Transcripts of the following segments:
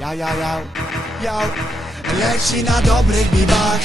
Ja, ja, ja, ja Leci na dobrych bibach.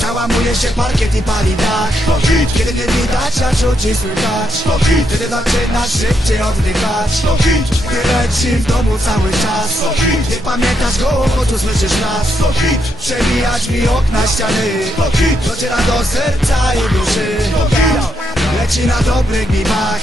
Załamuje się parkiet i pali dach. Kiedy nie widać, a czuć i słychać. Wtedy zaczynasz szybciej oddychać. Gdy leci w domu cały czas. Nie pamiętasz go, bo tu słyszysz nas. Przebijać mi okna ściany. Dociera do serca i duszy Leci na dobrych bibach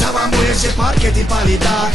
Załamuje się parkiet i pali dach.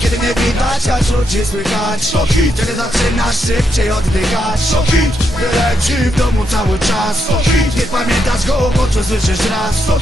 Kiedy nie widać, a czuć słychać. Wtedy zaczynasz szybciej oddychać. Leci w domu cały czas. Nie pamiętasz go, bo tu słyszysz raz.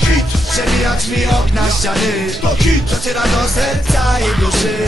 Przebijać mi okna ściany. Dociera do serca i duszy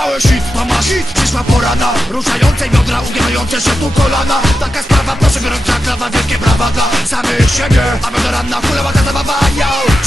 Chciałeś hit, to masz hit Przyszła pora na ruszające biodra Uginające się tu kolana. Taka sprawa, proszę gorąca klawa Wielkie brawa dla samych siebie. A my do ranna chulewa ta zabawa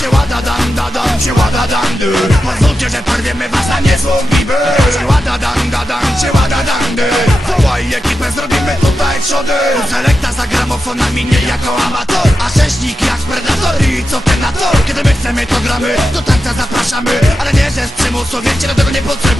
Yo, cię da dam da dam Cię da dam dy. Pozwólcie, że porwiemy was na niezłą gibę. Cię da dam da dam Cię da dam dy. Wołaj ekipę, zrobimy tutaj trzody. Selekta za gramofonami nie jako amator. A sześnik jak predator I co ty na to? Kiedy my chcemy to gramy Do tańca zapraszamy. Ale nie ze z przymusu Wiecie, do tego nie potrzebują.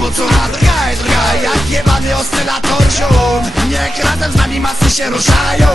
A drgaj, drgaj Jak jebany oscylator ziom Niech razem z nami masy się ruszają.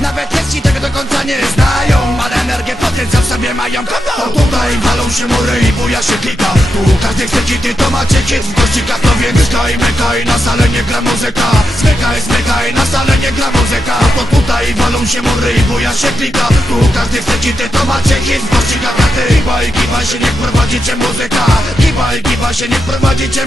Nawet jeśli tego do końca nie znają Ale energię, potencjał w sobie mają. To tutaj walą się mury i buja się klika. Tu każdy chce kity, to macie kit W gościkach to skaj, mykaj Na salę nie gra muzyka. Zmykaj, zmykaj, na salę nie gra muzyka. To tutaj walą się mury i buja się klika. Tu każdy chce kity, to macie hit W gościkach a ty Kiba i kiba się, niech prowadzicie muzyka. Kiba i kiba się, niech prowadzicie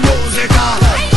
muzyka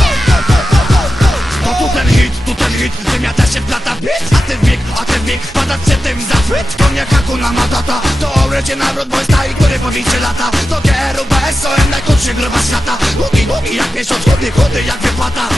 mnie Hakuna Matata. To orecie nawrót boysta i który powiecie lata. To GRUB, SOM, najkrótszy gruba świata. Łuki, łuki jak miesiąc, chudny, chudy jak wypłata.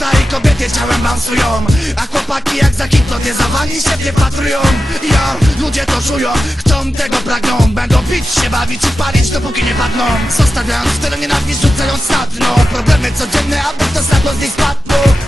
A! To tutaj kobiety ciałem bansują. A chłopaki jak za hipnotyzowani zawali się nie patrują Ja, ludzie to czują, chcą tego pragną. Będą pić się, bawić i palić dopóki nie padną. Zostawiając w tyle nienawiść, rzucając sadno Problemy codzienne, aby to sadło z nich spadło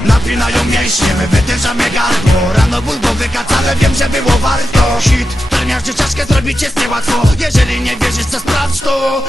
Napinają mięśnie, my wytężamy gardło. Rano ból głowy ale wiem, że było warto. Hit, treniarzy czaszkę zrobić jest niełatwo. Jeżeli nie wierzysz, to sprawdź to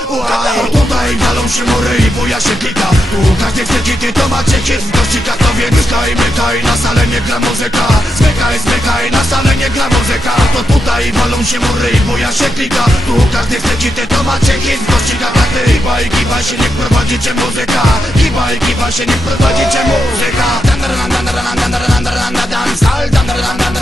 Walą się mury i buja się klika Tu każdy chce kity, to macie hit W gościkach to skaj, mykaj Na salę nie gra muzyka Zmykaj, zmykaj, na salę nie gra muzyka To tutaj walą się mury i buja się klika Tu każdy chce kity, to macie hit W gościkach a ty Kiba i kiba się, niech prowadzicie muzyka Kiba i kiba się, niech prowadzicie muzyka sal, dan, dan, dan, dan, dan, dan, dan, dan, dan, dan, dan, dan, dan,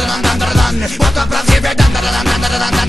dan, dan, dan, dan,